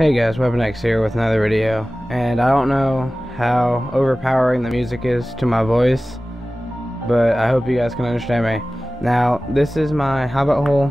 Hey guys, WeaponX here with another video, and I don't know how overpowering the music is to my voice, but I hope you guys can understand me. Now, this is my hobbit hole.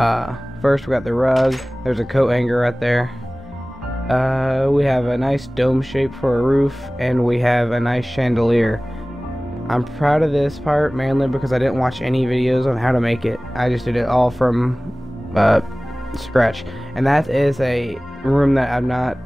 Uh, first we got the rug, there's a coat hanger right there. Uh, we have a nice dome shape for a roof, and we have a nice chandelier. I'm proud of this part mainly because I didn't watch any videos on how to make it. I just did it all from uh, scratch. And that is a room that I've not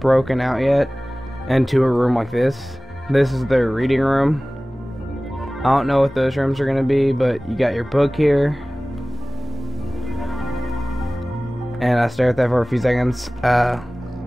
broken out yet into a room like this. This is the reading room. I don't know what those rooms are going to be, but you got your book here. And I stare at that for a few seconds. Uh,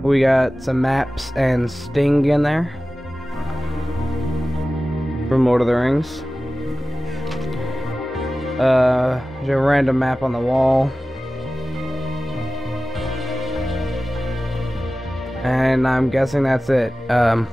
we got some maps and Sting in there from Lord of the Rings. Uh, there's a random map on the wall. And I'm guessing that's it. Um,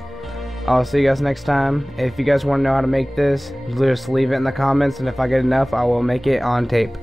I'll see you guys next time. If you guys want to know how to make this, just leave it in the comments, and if I get enough, I will make it on tape.